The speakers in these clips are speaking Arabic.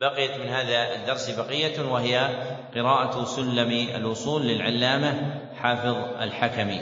بقيت من هذا الدرس بقية وهي قراءة سلم الوصول للعلامة حافظ الحكمي.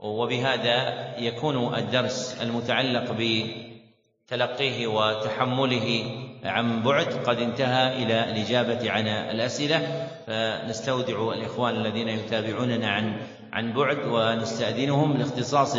وبهذا يكون الدرس المتعلق بتلقيه وتحمله عن بعد. قد انتهى إلى الإجابة عن الأسئلة. فنستودع الإخوان الذين يتابعوننا عن عن بعد ونستأذنهم لاختصاص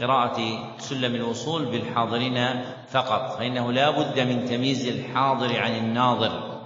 قراءة سلم الوصول بالحاضرين فقط فإنه لا بد من تمييز الحاضر عن الناظر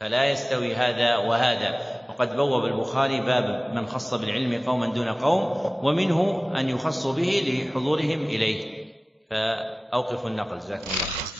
فلا يستوي هذا وهذا. وقد بوب البخاري باب من خص بالعلم قوما دون قوم ومنه أن يخص به لحضورهم إليه. فأوقفوا النقل. جزاكم الله خير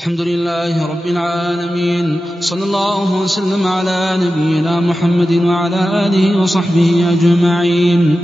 الحمد لله رب العالمين. صلى الله وسلم على نبينا محمد وعلى آله وصحبه أجمعين.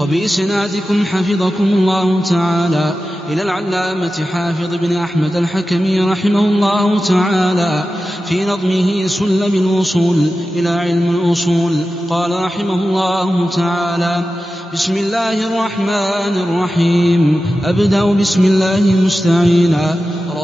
وبإسنادكم حفظكم الله تعالى. إلى العلامة حافظ بن أحمد الحكمي رحمه الله تعالى. في نظمه سلم الوصول إلى علم الأصول. قال رحمه الله تعالى بسم الله الرحمن الرحيم. أبدأ بسم الله مستعينا.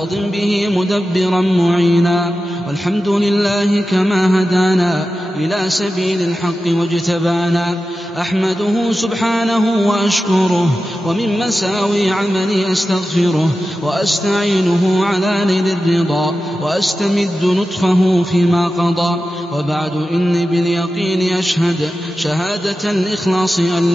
راض به مدبرا معينا. والحمد لله كما هدانا إلى سبيل الحق واجتبانا. أحمده سبحانه وأشكره ومن مساوي عملي أستغفره وأستعينه على نيل الرضا وأستمد لطفه فيما قضى. وبعد إني باليقين أشهد شهادة الإخلاص أن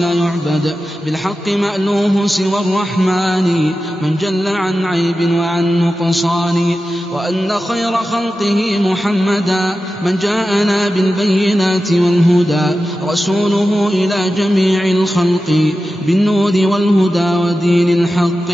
لا يعبد بالحق مألوه سوى الرحمن من جل عن عيب وعن نقصان. وأن خير خلقه محمدا من جاءنا بالبينات والهدى رسوله إلى جميع الخلق بالنور والهدى ودين الحق.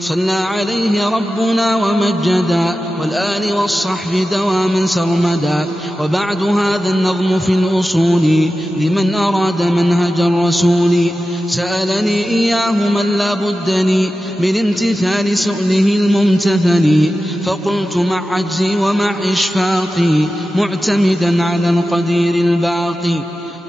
صلى عليه ربنا ومجدا والآل والصحب دواما سرمدا. وبعد هذا النظم في الأصول لمن أراد منهج الرسول. سألني إياه من لا بدني من امتثال سؤله الممتثل فقلت مع عجزي ومع إشفاقي معتمدا على القدير الباقي.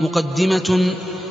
مقدمة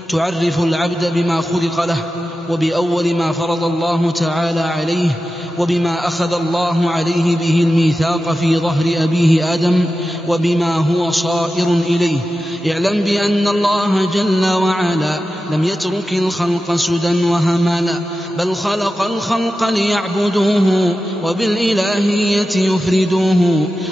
تعرف العبد بما خلق له وبأول ما فرض الله تعالى عليه وبما أخذ الله عليه به الميثاق في ظهر أبيه آدم وبما هو صائر إليه. اعلم بأن الله جل وعلا لم يترك الخلق سدى وهمالا بل خلق الخلق ليعبدوه وبالإلهية يفردوه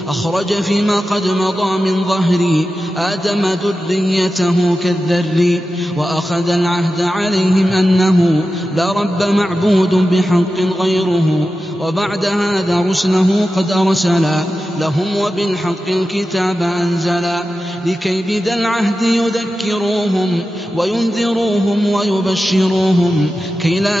أخرج فيما قد مضى من ظهري آدم ذريته كالذر وأخذ العهد عليهم أنه لا رب معبود بحق غيره. وبعد هذا رسله قد أرسلا لهم وبالحق الكتاب أنزلا لكي بذا العهد يذكروهم وينذروهم ويبشروهم كي لا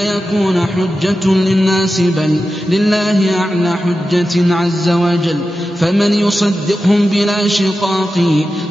يكون حجة للناس بل لله أعلى حجة عز وجل فمن يصدقهم بلا شقاق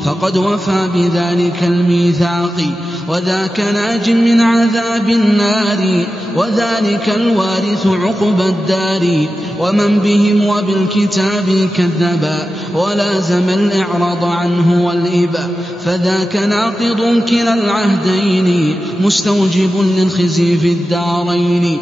فقد وفى بذلك الميثاق وذاك ناج من عذاب النار وذلك الوارث عقب الدار. ومن بهم وبالكتاب كذبا ولازم الإعراض عنه والإبا فذاك ناقض كلا العهدين مستوجب للخزي في الدارين.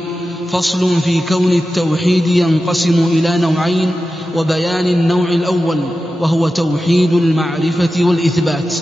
فصل في كون التوحيد ينقسم إلى نوعين وبيان النوع الأول وهو توحيد المعرفة والإثبات.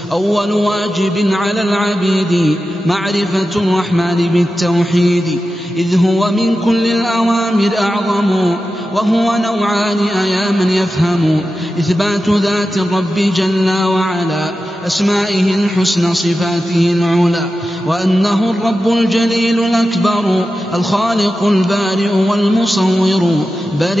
أول واجب على العبيد معرفة الرحمن بالتوحيد إذ هو من كل الأوامر أعظم وهو نوعان أيا من يفهم إثبات ذات الرب جل وعلا. أسمائه الحسنى صفاته العلى وأنه الرب الجليل الأكبر الخالق البارئ والمصور بل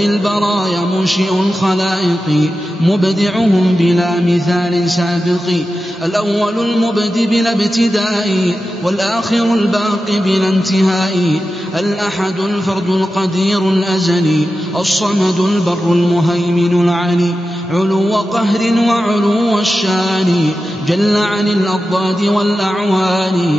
البرايا منشئ الخلائق مبدعهم بلا مثال سابق الأول المبدي بلا ابتداء والآخر الباقي بلا انتهاء الأحد الفرد القدير الأزلي الصمد البر المهيمن العلي علو قهر وعلو الشان جل عن الأضداد والأعوان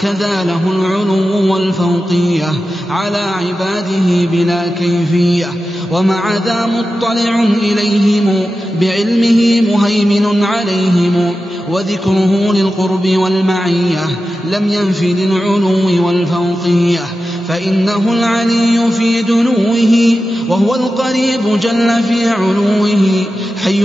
كذا له العلو والفوقية على عباده بلا كيفية. ومع ذا مطلع إليهم بعلمه مهيمن عليهم. وذكره للقرب والمعية لم ينف للعلو والفوقية. فإنه العلي في دنوه وهو القريب جل في علوه. حي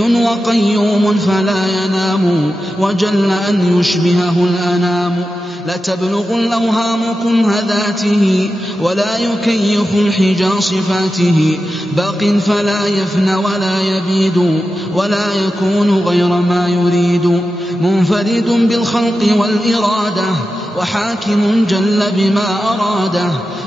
وقيوم فلا ينام وجل أن يشبهه الأنام. لتبلغ الأوهام كنه ذاته ولا يكيف الحجى صفاته باق فلا يفنى ولا يبيد ولا يكون غير ما يريد. منفرد بالخلق والإرادة وحاكم جل بما أراده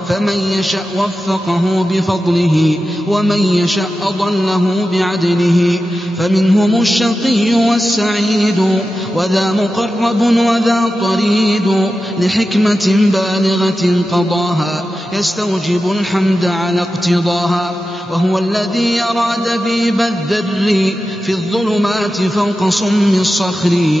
فمن يشأ وفقه بفضله ومن يشأ أضله بعدله فمنهم الشقي والسعيد وذا مقرب وذا طريد لحكمة بالغة قضاها يستوجب الحمد على اقتضاها وهو الذي يرى دبيب الذر في الظلمات فوق صم الصخر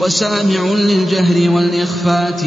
وسامع للجهر والإخفات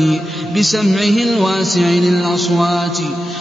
بسمعه الواسع للأصوات.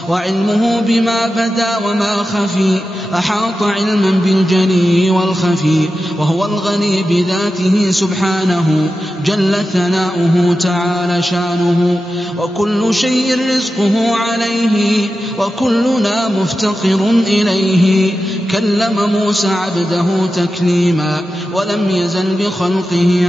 وعلمه بما بدا وما خفي أحاط علما بالجلي والخفي وهو الغني بذاته سبحانه جل ثناؤه تعالى شانه. وكل شيء رزقه عليه وكلنا مفتقر إليه. كلم موسى عبده تكليما ولم يزل بخلقه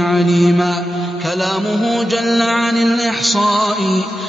عليما. كلامه جل عن الإحصاء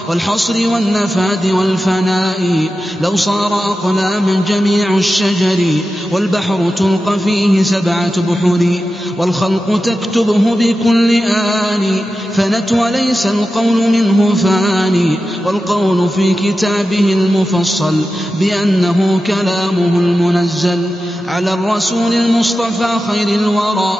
والحصر والنفاد والفناء. لو صار أقلاما جميع الشجر والبحر تلقى فيه سبعة بحر والخلق تكتبه بكل آن فنت وليس القول منه فاني والقول في كتابه المفصل بأنه كلامه المنزل. على الرسول المصطفى خير الورى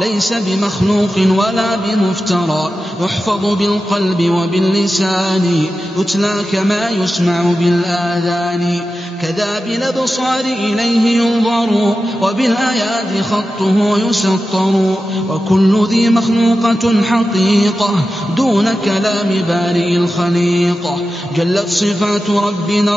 ليس بمخلوق ولا بمفترى. يحفظ بالقلب وباللسان يتلى كما يسمع بالآذان. كذا بالأبصار إليه ينظر وبالآيات خطه يسطر. وكل ذي مخلوقة حقيقة دون كلام بارئ الخليقة جلت صفات ربنا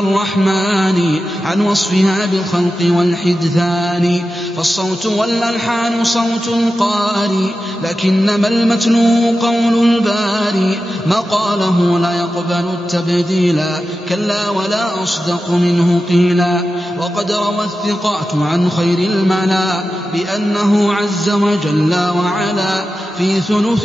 الرحمن عن وصفها بالخلق والحدثان. فالصوت والألحان صوت القاري لكنما المتلو قول الباري ما قاله لا يقبل التبديلا كلا ولا أصدق منه. قيلا وقد روى الثقات عن خير الملا بأنه عز وجل وعلا في ثلث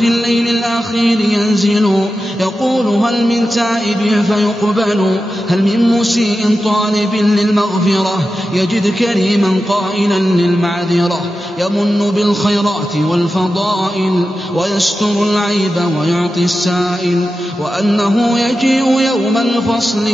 الليل الأخير ينزل. يقول هل من تائب فيقبل. هل من مسيء طالب للمغفرة. يجد كريما قائلا للمعذرة. يمن بالخيرات والفضائل. ويستر العيب ويعطي السائل. وأنه يجيء يوم الفصل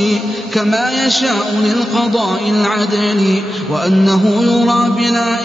كما يشاء للقضاء العدل. وأنه يرى بلا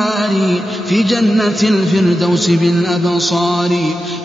إنكار في جنة الفردوس بالأبصار.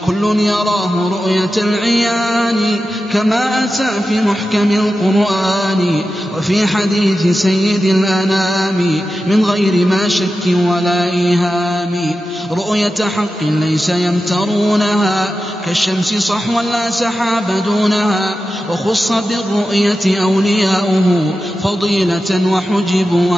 كل يراه رؤية العيان كما أتى في محكم القرآن. وفي حديث سيد الأنام من غير ما شك ولا إيهام. رؤية حق ليس يمترونها كالشمس صحوا لا سحاب دونها. وخص بالرؤية أولياؤه فضيلة وحجبوا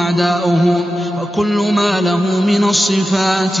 أعداؤه. وكل ما له من الصفات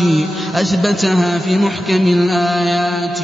أثبتها في محكم الآيات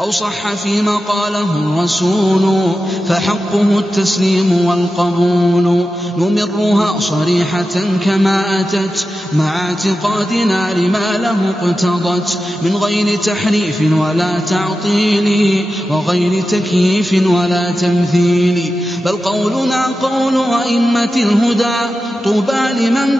أو صح فيما قاله الرسول فحقه التسليم والقبول نمرها صريحة كما أتت مع اعتقادنا لما له اقتضت من غير تحريف ولا تعطيل وغير تكييف ولا تمثيل. بل قولنا قول أئمة الهدى طوبى لمن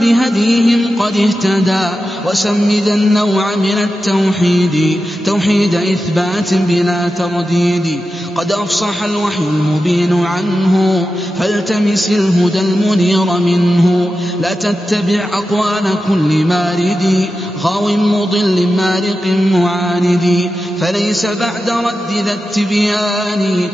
بهديهم قد اهتدى وسم ذا النوع من التوحيد. توحيد إثبات بلا ترديد. قد أفصح الوحي المبين عنه فالتمس الهدى المنير منه. لا تتبع أقوال كل مارد غاو مضل مارق معاند. فليس بعد رد ذا التبيان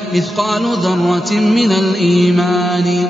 مثقال ذرة من الإيمان.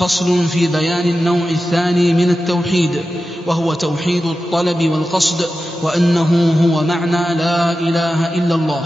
فصل في بيان النوع الثاني من التوحيد وهو توحيد الطلب والقصد وأنه هو معنى لا إله إلا الله.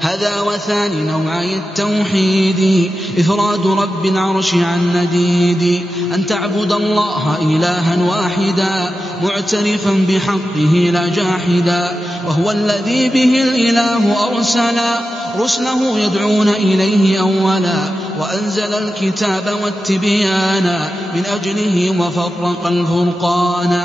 هذا وثاني نوعي التوحيد إفراد رب العرش عن نديد أن تعبد الله إلها واحدا معترفا بحقه لا جاحدا وهو الذي به الإله أرسلا رسله يدعون إليه أولا. وأنزل الكتاب والتبيان من أجله وفرق الفرقان.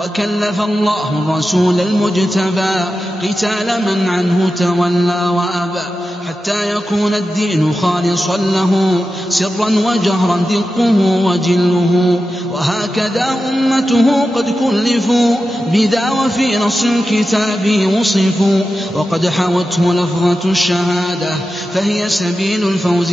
وكلف الله الرسول المجتبى قتال من عنه تولى وأبى. حتى يكون الدين خالصا له سرا وجهرا دقه وجله. وهكذا أمته قد كلفوا بدا وفي نص الكتاب وصفوا. وقد حوته لفظة الشهادة فهي سبيل الفوز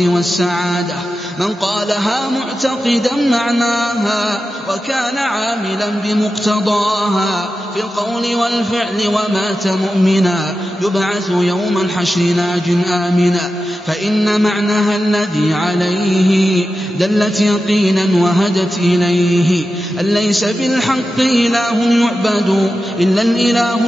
والسعادة. من قالها معتقدا معناها وكان عاملا بمقتضاها في القول والفعل ومات مؤمنا يبعث يوم الحشر ناج آمنا. فإن معناها الذي عليه دلت يقينا وهدت إليه. أن ليس بالحق إله يعبد إلا الإله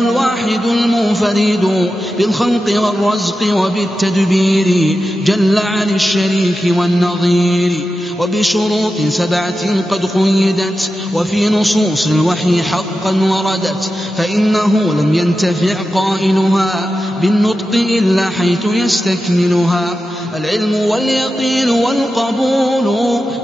الواحد المنفرد بالخلق والرزق وبالتدبير. جل عن الشريك والنظير. وبشروط سبعة قد قيدت وفي نصوص الوحي حقا وردت. فإنه لم ينتفع قائلها. بالنطق إلا حيث يستكملها. العلم واليقين والقبول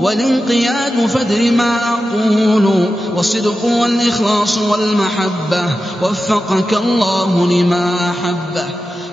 والانقياد فدر ما أقول. والصدق والإخلاص والمحبة وفقك الله لما أحبه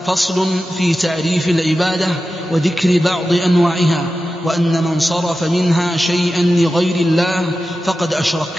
فصل في تعريف العبادة وذكر بعض أنواعها وأن من صرف منها شيئا لغير الله فقد أشرك.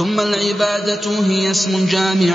ثم العبادة هي اسم جامع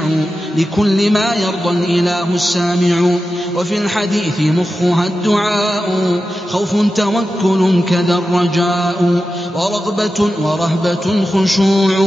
لكل ما يرضى الإله السامع. وفي الحديث مخها الدعاء خوف توكل كذا الرجاء ورغبة ورهبة خشوع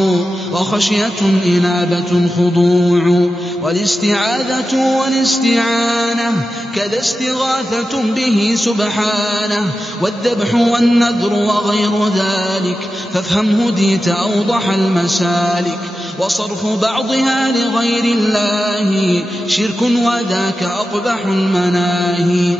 وخشية إنابة خضوع. والاستعاذة والاستعانة كذا استغاثة به سبحانه والذبح والنذر وغير ذلك فافهم هديت أوضح المسالك. وصرف بعضها لغير الله شرك وذاك أقبح المناهي.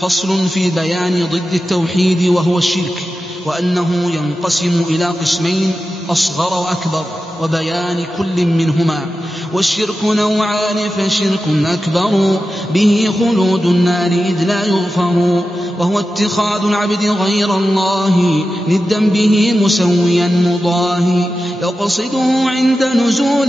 فصل في بيان ضد التوحيد وهو الشرك وأنه ينقسم إلى قسمين أصغر وأكبر وبيان كل منهما. والشرك نوعان فشرك أكبر. به خلود النار إذ لا يغفر. وهو اتخاذ العبد غير الله. ندا به مسويا مضاهي يقصده عند نزول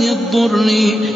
الضر.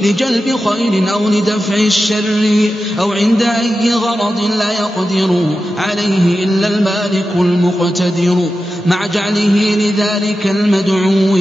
لجلب خير أو لدفع الشر. أو عند أي غرض لا يقدر. عليه إلا المالك المقتدر. مع جعله لذلك المدعو.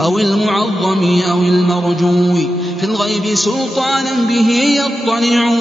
أو المعظم أو المرجو. في الغيب سلطانا به يطلع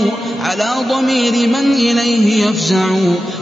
على ضمير من إليه يفزع.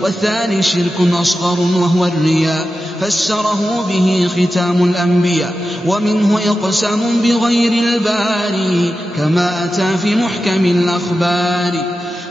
والثاني شرك أصغر وهو الرياء فسره به ختام الأنبياء. ومنه إقسام بغير الباري كما أتى في محكم الأخبار.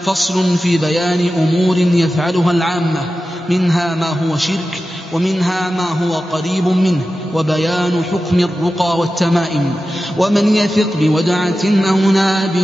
فصل في بيان أمور يفعلها العامة منها ما هو شرك ومنها ما هو قريب منه. وبيان حكم الرقى والتمائم ومن يثق بودعة أو ناب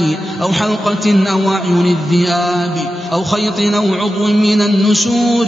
أو حلقة أو أعين الذئاب أو خيط أو عضو من النسور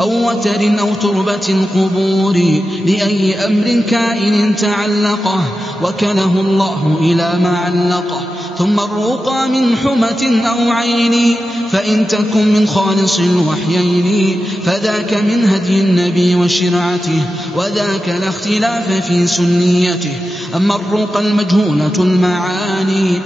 أو وتر أو تربة القبور لأي أمر كائن تعلقه وكله الله إلى ما علقه ثم الرقى من حمة أو عين فإن تكن من خالص الوحيين فذاك من هدي النبي وشرعته وذاك لا اختلاف في سنيته. أما الرقى المجهولة المعاني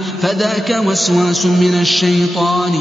فذاك وسواس من الشيطان.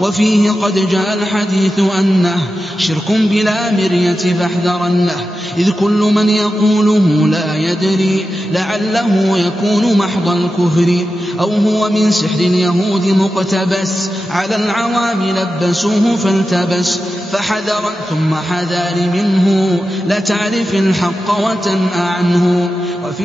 وفيه قد جاء الحديث أنه شرك بلا مرية فاحذرنه إذ كل من يقوله لا يدري لعله يكون محض الكفر أو هو من سحر اليهود مقتبس. على العوام لبسوه فالتبس فحذرا ثم حذار منه. لتعرف الحق وتنأى عنه. وفي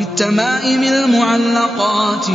التمائم المعلقات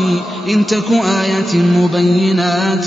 إن تك آية مبينات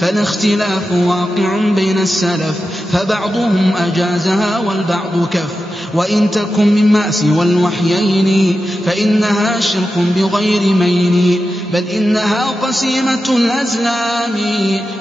فالاختلاف واقع بين السلف فبعضهم أجازها والبعض كف. وإن تكن من مأس والوحيين فإنها شرك بغير مين. بل إنها قسيمة الأزلام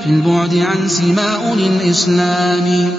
في البعد عن سماء الإسلام.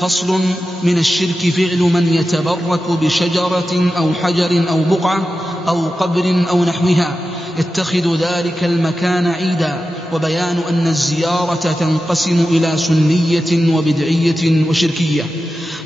فصل من الشرك فعل من يتبرك بشجرة أو حجر أو بقعة أو قبر أو نحوها. يتخذ ذلك المكان عيدا. وبيان أن الزيارة تنقسم إلى سنية وبدعية وشركية.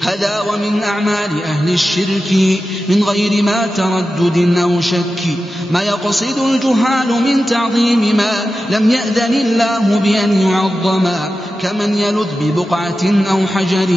هذا ومن أعمال أهل الشرك من غير ما تردد أو شك. ما يقصد الجهال من تعظيم ما لم يأذن الله بأن يعظما كمن يلذ ببقعة أو حجر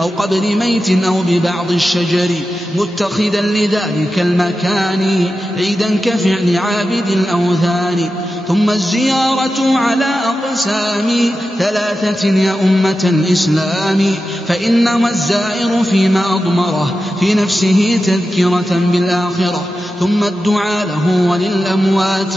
أو قبر ميت أو ببعض الشجر. متخذا لذلك المكان عيدا كفعل عابد الأوثان. ثم الزيارة على أقسام ثلاثة يا أمة الإسلام. فإنما الزائر فيما أضمره في نفسه تذكرة بالآخرة ثم الدعاء له وللأموات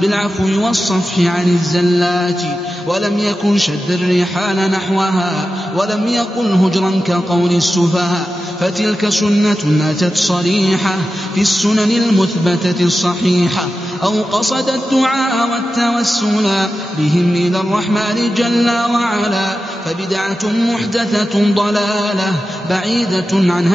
بالعفو والصفح عن الزلات. ولم يكن شد الرحال نحوها ولم يقل هجرا كقول السفهاء. فتلك سنة أتت صريحة في السنن المثبتة الصحيحة أو قصد الدعاء والتوسل بهم إلى الرحمن جل وعلا فبدعة محدثة ضلالة بعيدة عن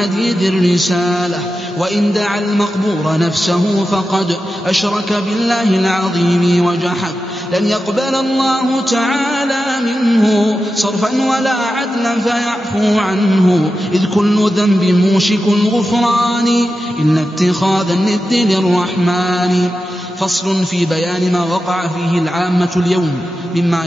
هدي ذي الرسالة. وإن دعا المقبور نفسه فقد أشرك بالله العظيم وجحد. لن يقبل الله تعالى منه صرفا ولا عدلا فيعفو عنه. إذ كل ذنب موشك الغفران إن اتخاذ الند للرحمن. فصل في بيان ما وقع فيه العامة اليوم مما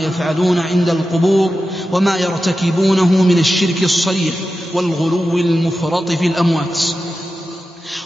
يفعلون عند القبور وما يرتكبونه من الشرك الصريح والغلو المفرط في الأموات.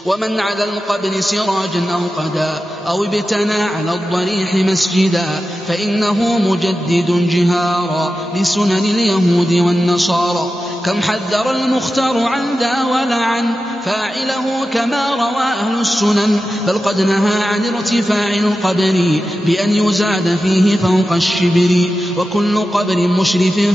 ومن على القبر سراجا أو قدا أو ابتنى على الضريح مسجدا فإنه مجدد جهارا لسنن اليهود والنصارى كم حذر المختار عن ذا ولعن فاعله كما روى أهل السنن بل قد نهى عن ارتفاع القبر بأن يزاد فيه فوق الشبر وكل قبر مشرف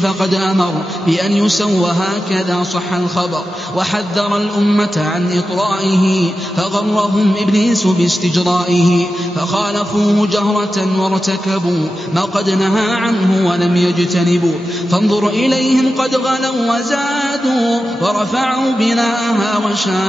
فقد أمر بأن يسوى هكذا صح الخبر. وحذر الأمة عن إطرائه فغرهم إبليس باستجرائه فخالفوه جهرة وارتكبوا ما قد نهى عنه ولم يجتنبوا. فانظر إليهم قد غلوا وزادوا ورفعوا بناءها وشادوا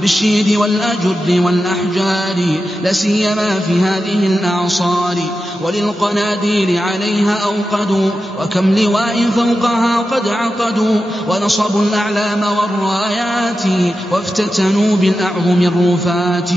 بالشيد والأجر والأحجار لسيما في هذه الأعصار. وللقناديل عليها أوقدوا وكم لواء فوقها قد عقدوا ونصبوا الأعلام والرايات وافتتنوا بالأعظم الروفات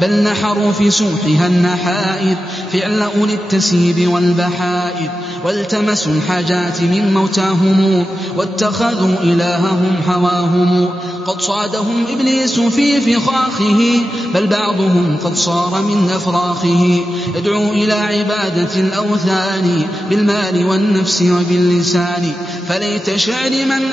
بل نحروا في سوحها النحائر فعل أولي التسيب والبحائر. والتمسوا الحاجات من موتاهم واتخذوا إلههم هواهم. قد صادهم إبليس في فخاخه بل بعضهم قد صار من أفراخه. يدعو إلى عبادة الأوثان بالمال والنفس وباللسان. فليت شعر من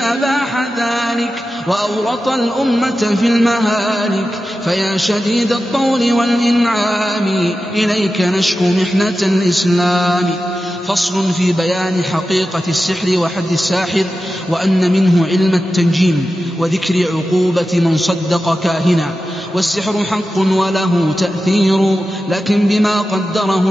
أباح ذلك وأورط الأمة في المهالك. فيا شديد الطول والإنعام إليك نشكو محنة الإسلام. فصل في بيان حقيقة السحر وحد الساحر وأن منه علم التنجيم وذكر عقوبة من صدق كاهنا. والسحر حق وله تأثير لكن بما قدره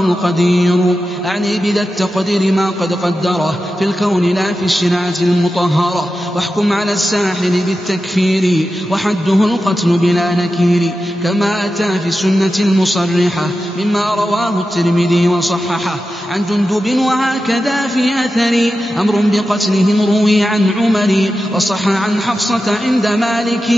القدير. أعني بذا التقدير ما قد قدره. في الكون لا في الشرعة المطهرة. واحكم على الساحر بالتكفير. وحده القتل بلا نكير. كما أتى في السنة المصرحة. مما رواه الترمذي وصححه. عن جندب وهكذا في أثر. أمر بقتلهم روي عن عمر. وصح عن حفصة عند مالك.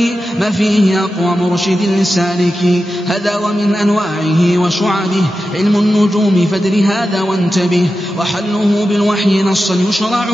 ما فيه أقوى مرشد للسالك هذا ومن أنواعه وشعبه. علم النجوم فدر هذا وانتبه. وحله بالوحي نصا يشرع.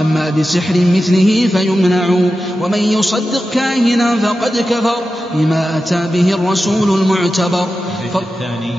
أما بسحر مثله فيمنع. ومن يصدق كاهنا فقد كفر بما أتى به الرسول المعتبر. الثاني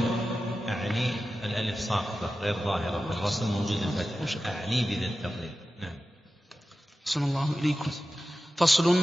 أعني الألف صاقبة غير ظاهرة في الرسم موجود الفتح. أعني بذا التقليل نعم. صلى الله إليكم. فصل.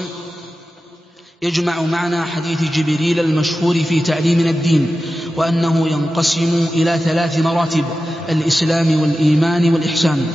يجمع معنى حديث جبريل المشهور في تعليمنا الدين وأنه ينقسم إلى ثلاث مراتب. الإسلام والإيمان والإحسان.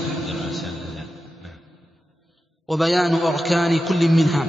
وبيان أركان كل منها.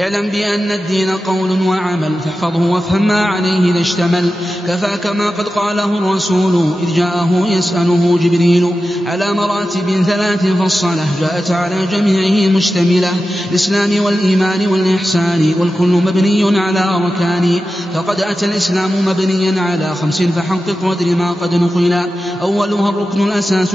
اعلم بأن الدين قول وعمل فاحفظه وافهم ما عليه إذا اشتمل. كفاك ما قد قاله الرسول إذ جاءه يسأله جبريل على مراتب ثلاث فالصلاة جاءت على جميعه مشتملة الإسلام والإيمان والإحسان والكل مبني على أركان. فقد أتى الإسلام مبنيا على خمس فحقق وادر ما قد نقلا أولها الركن الأساس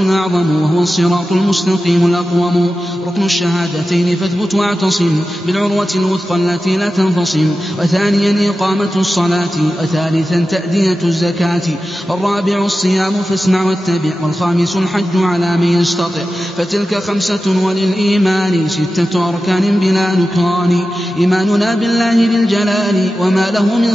الأعظم وهو الصراط المستقيم الأقوم. ركن الشهادتين فاثبت واعتصم بالعروة الوثقى التي لا تنفصم. وثانيا إقامة الصلاة. وثالثا تأدية الزكاة. والرابع الصيام فاسمع واتبع. والخامس الحج على من يستطع. فتلك خمسة وللإيمان ستة أركان بلا نكران إيماننا بالله بالجلال وما له من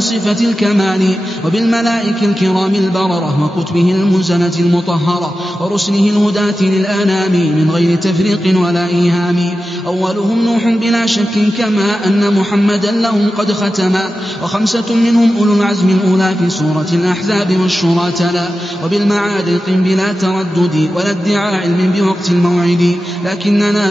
صفة الكمال. وبالملائكة الكرام البررة وكتبه المنزلة المطهرة. ورسله الهداة للآنام من غير تفريق ولا إيهام. أولهم نوح بلا شك كما أن محمدا لهم قد ختما وخمسة منهم أولو العزم الأولى في سورة الأحزاب والشورى تلا وبالمعارق بلا تردد ولا ادعاء علم بوقت الموعد. لكننا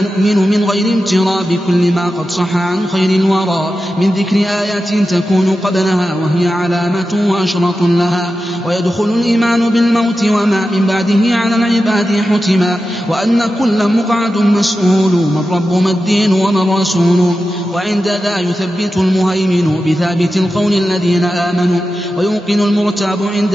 نؤمن من غير امتراء بكل ما قد صح عن خير الورى. من ذكر آيات تكون قبلها وهي علامة وأشرط لها. ويدخل الإيمان بالموت وما من بعده على العباد حتما وأن كل مقعد مسؤول من رب ما الدين وما الرسول وعند ذا يثبت المهيمن بثابت القول الذين آمنوا ويوقن المرتاب عند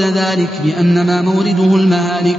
ذلك بأن ما مورده المهالك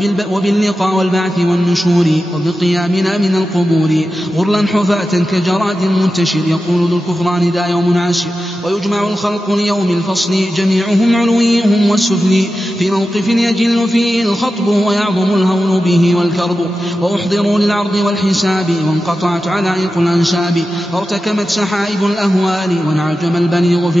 وباللقاء والبعث والنشور وبقيامنا من القبور غرلا حفاة كجراد منتشر يقول ذو الكفران ذا يوم عاشر. ويجمع الخلق ليوم الفصل جميعهم علويهم والسفلي في موقف يجل فيه الخطب ويعظم الهون به والكرب. وأحضروا للعرض والحساب وانقطعت علائق الأنساب وارتكمت سحائب الأهوال وانعجم البليغ في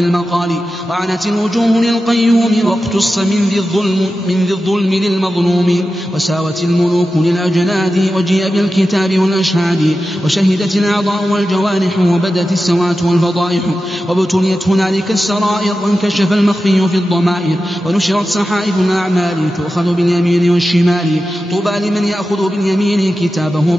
المقال. وعنت الوجوه للقيوم واقتص من ذي الظلم من ذي الظلم للمظلوم. وساوت الملوك للأجناد وجيء بالكتاب والأشهاد. وشهدت الأعضاء والجوارح وبدت السوات والفضائح. وابتليت هنالك السرائر وانكشف المخفي في الضمائر. ونشرت سحائب الأعمال تؤخذ باليمين والشمال. طوبى لمن يأخذ باليمين كتابه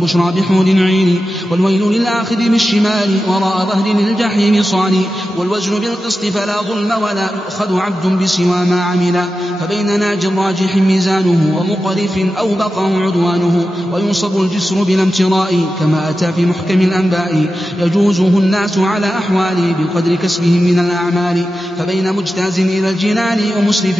بشرى بحور عين والويل للآخذ بالشمال وراء ظهر للجحيم صاني والوزن بالقسط فلا ظلم ولا يؤخذ عبد بسوى ما عمل فبين ناج راجح ميزانه ومقرف أو بقى عدوانه وينصب الجسر بلا امتراء كما أتى في محكم الأنباء. يجوزه الناس على أحوال بقدر كسبهم من الأعمال. فبين مجتاز إلى الجنان ومسرف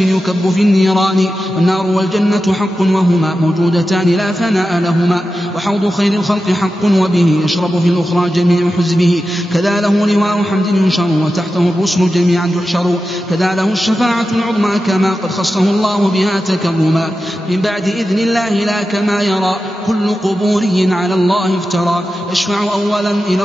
يكب في النيران. والنار والجنة حق وهما موجودتان لا فناء لهما. وحوض خير الخلق حق وبه يشرب في الأخرى جميع حزبه. كذا له لواء حمد ينشر وتحته الرسل جميعا تحشر كذا له الشفاعة العظمى كما قد خصه الله بها تكرما. من بعد إذن الله لا كما يرى. كل قبوري على الله افترى. يشفع أولا إلى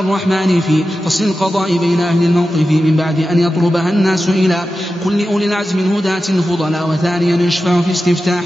الرحمن في فصل القضاء بين أهل الموقف. من بعد أن يطلبها الناس إلى كل أولي العزم الهداة الفضلاء وثانيا يشفع في استفتاح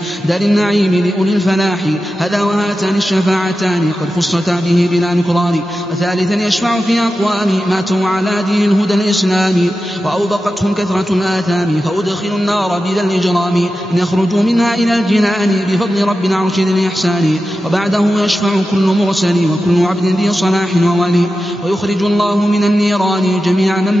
دار النعيم لأولي الفلاح. هذا وهاتان الشفاعتان قد خصتا به بلا نكران وثالثا يشفع في أقوام ماتوا على دين الهدى الإسلامي وأوبقتهم كثرة الآثام فأدخلوا النار بذا الإجرام إن يخرجوا منها إلى الجنان بفضل رب العرش ذي الإحسان وبعده يشفع كل مرسل وكل عبد ذي صلاح وولي ويخرج الله من النيران جميع من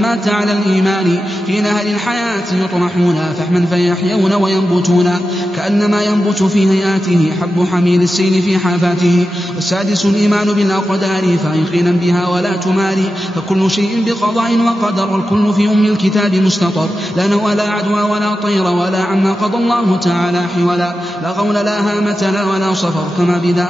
مات على الإيمان في نهر الحياة يطرحون فحما فيحيون وينبتون كأنما ينبت في هيئاته حب حميل السيل في حافاته والسادس الإيمان بالأقدار فأيقنا بها ولا تماري فكل شيء بقضاء وقدر والكل في أم الكتاب مستطر. لا نوى لا عدوى ولا طير ولا عما قضى الله تعالى حولا. لا غول لا هامة لا ولا صفر. كما بذا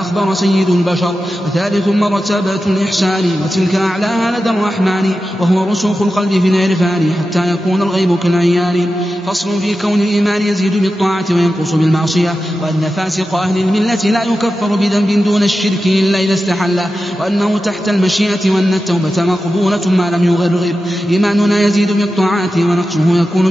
أخبر سيد البشر. وثالث مرتبة الإحسان. وتلك أعلاها لدى الرحمن. وهو رسوخ القلب في العرفان حتى يكون الغيب كالعيان. فصل في كون الإيمان يزيد بالطاعة وينقص بالمعصية. وأن فاسق أهل الملة لا يكفر بذنب دون الشرك إلا إذا استحل. وأنه تحت المشيئة وأن التوبة مقبولة ما لم يغرغر إيماننا يزيد بالطاعات ونقصه يكون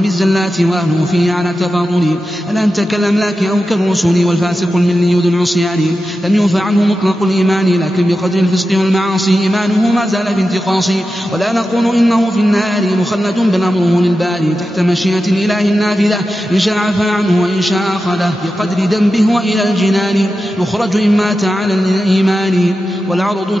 بالزلات وأهله فيه على تفاضل. أنت كالأملاك أو كالرسل والفاسق الملي ذو العصيان لم يوفى عنه مطلق الإيمان لكن بقدر الفسق والمعاصي إيمانه ما زال في انتقاص ولا نقول إنه في النار مخلد بل أمره للباري تحت مشيئة الإله النافذة. إن شاء عفى عنه وإن شاء أخذه بقدر ذنبه وإلى الجنان. يخرج إن مات على الإيمان. والعرض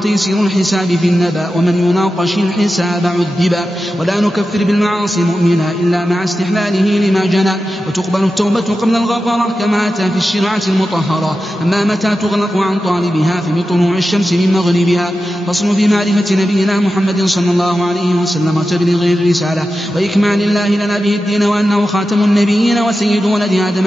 تيسير الحساب في النبأ. ومن يناقش الحساب عذبا. ولا نكفر بالمعاصي مؤمنا إلا مع استحلاله لما جنى. وتقبل التوبة قبل الغفرة كما أتى في الشرعة المطهرة. أما متى تغلق عن طالبها فمن طلوع الشمس من مغربها؟ فصل في معرفة نبينا محمد صلى الله عليه وسلم وتبليغ الرسالة. وإكمال الله لنا به الدين وأنه خاتم النبيين وسيد ولد آدم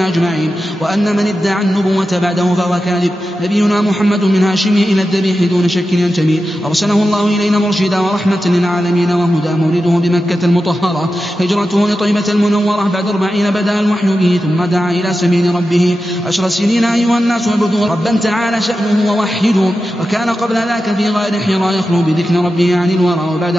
أجمعين. وأن من ادعى النبوة بعده فهو كاذب. نبينا محمد من هاشم إلى الذبيح دون شك ينتمي أرسله الله إلينا مرشدا ورحمة للعالمين وهدى مولده بمكة المطهرة. هجرته لطيبة المنورة بعد أربعين بدأ الوحي به ثم دعا إلى سبيل ربه. عشر سنين أيها الناس اعبدوا ربا تعالى شأنه ووحدوا وكان قبل ذاك في غار حراء يخلو بذكر ربه عن الورى وبعد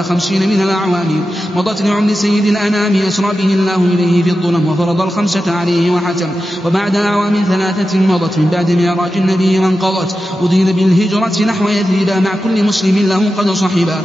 خمسين من الأعوام مضت لعمر سيد الأنام أسرى به الله إليه في الظلم وفرض الخمسة عليه وحتم وبعد أعوام ثلاثة مضت من بعد معراج النبي وانقضت أذين بالهجرة نحو يثرب مع كل مسلم له قد صحبا.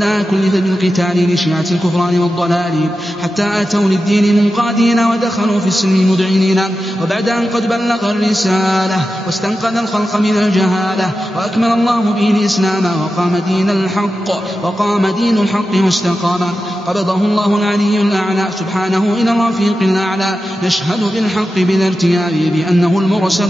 وبعدها كلف بالقتال لشيعة الكفران والضلال حتى أتوا للدين منقادين ودخلوا في السلم مذعنين وبعد أن قد بلغ الرسالة واستنقذ الخلق من الجهالة وأكمل الله به الإسلام وقام دين الحق وقام دين الحق واستقام قبضه الله العلي الأعلى سبحانه إلى الرفيق الأعلى. نشهد بالحق بلا ارتياب بأنه المرسل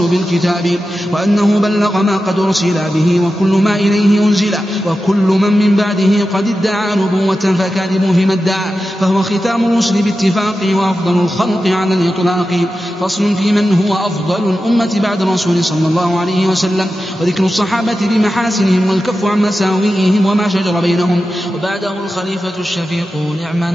بالكتاب وأنه بلغ ما قد أرسل به وكل ما إليه أنزل وكل من من بعده قد ادعى نبوة فكاذب فيما ادعى فهو ختام الرسل باتفاق وأفضل الخلق على الإطلاق. فصل في من هو أفضل الأمة بعد الرسول صلى الله عليه وسلم وذكر الصحابة بمحاسنهم والكف عن مساوئهم وما شجر بينهم. وبعده الخليفة الشفيق نعم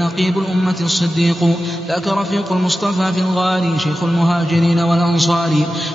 نقيب الأمة الصديق. ذاك رفيق المصطفى في الغار شيخ المهاجرين والأنصار.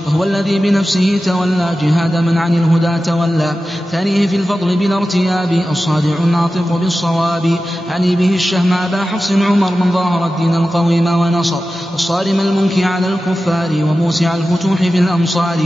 وهو الذي بنفسه تولى جهاد من عن الهدى تولى. ثانية في الفضل بلا ارتياب الصادع الناطق بالصواب. عني به الشهم أبا حفص عمر من ظاهر الدين القويم ونصر. الصارم المنكي على الكفار وموسع الفتوح في الأمصار.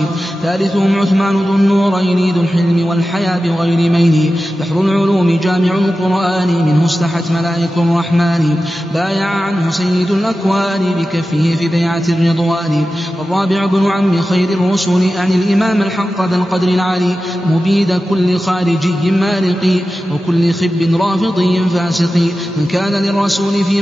ثالثهم عثمان ذو النورين ذو الحلم والحياة بغير مين بحر العلوم جامع القرآن منه استحت ملائك الرحمن. بايع عنه سيد الأكوان بكفه في بيعة الرضوان. والرابع ابن عم خير الرسل عن الإمام الحق ذا القدر العلي مبيد كل خارجي مارق وكل خب رافضي فاسق. من كان للرسول في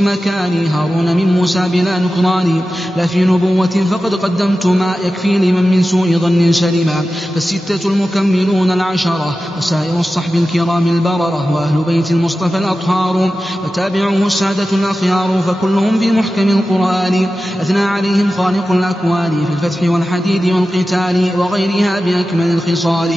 مكان هارون من موسى بلا نكران. لا في نبوة فقد قدمت ما يكفي لمن من سوء ظن سلما فالستة المكملون العشرة وسائر الصحب الكرام البررة وأهل بيت المصطفى الأطهار. وتابعوه السادة الأخيار فكلهم في محكم القرآن. أثنى عليهم خالق الأكوان في الفتح والحديد والقتال وغيرها بأكمل الخصال.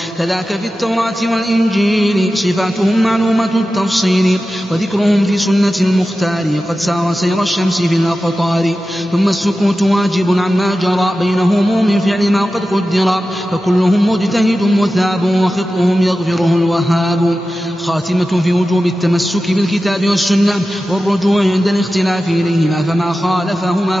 كذاك في التوراة والإنجيل صفاتهم معلومة التفصيل. وذكرهم في سنة المختار. قد سار سير الشمس في الأقطار. ثم السكوت واجب عما جرى بينهم من فعل ما قد قدر. فكلهم مجتهد مثاب وخطئهم يغفره الوهاب. خاتمة في وجوب التمسك بالكتاب والسنة. والرجوع عند الاختلاف إليهما فما خالفهما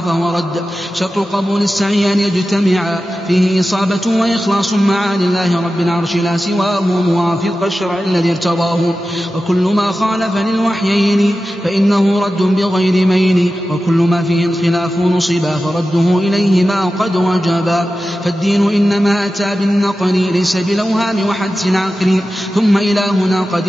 فهو رد. شرط قبول السعي أن يجتمع. فيه إصابة وإخلاص مع لله رب العرش لا سواه موافق الشرع الذي ارتضاه. وكل ما خالف للوحيين فإنه رد بغير مين وكل ما فيه الخلاف نصبا فرده إليهما قد وجبا. فالدين إنما أتى بالنقل ليس بالأوهام وحدس عقل ثم إلى هنا قد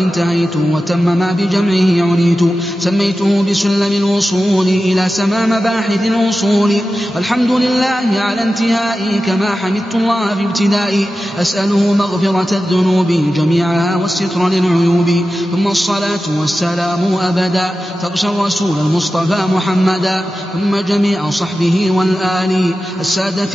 انتهيت وتم ما بجمعه عنيت. سميته بسلم الوصول إلى سما مباحث الوصول. والحمد لله على انتهائي كما حمدت الله في ابتدائي. أسأله مغفرة الذنوب جميعها والستر للعيوب. ثم الصلاة والسلام أبدا. تغشى الرسول المصطفى محمدا. ثم جميع صحبه والآل. السادة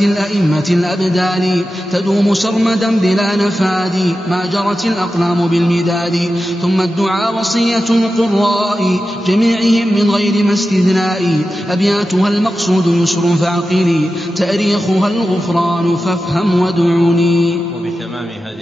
الأئمة الأبدال. تدوم سرمدا بلا نفاد. ما جرت الأقلام بالمداد. ثم الدعاء وصية القراء. جميعهم من غير ما استثناء. أبياتها المقصود يسر فعقلي تأريخها الغفران فافهم وادعوني. وبتمام هذه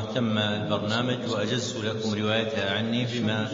تم البرنامج وأجزت لكم روايتها عني بما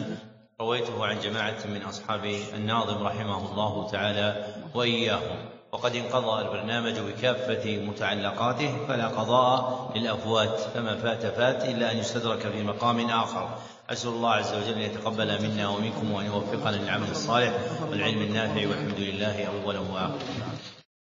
رويته عن جماعة من أصحاب الناظم رحمه الله تعالى وإياهم. وقد انقضى البرنامج بكافة متعلقاته فلا قضاء للأفوات فما فات فات إلا أن يستدرك في مقام آخر. أسأل الله عز وجل أن يتقبل منا ومنكم وأن يوفقنا للعمل الصالح والعلم النافع والحمد لله أولا وآخرا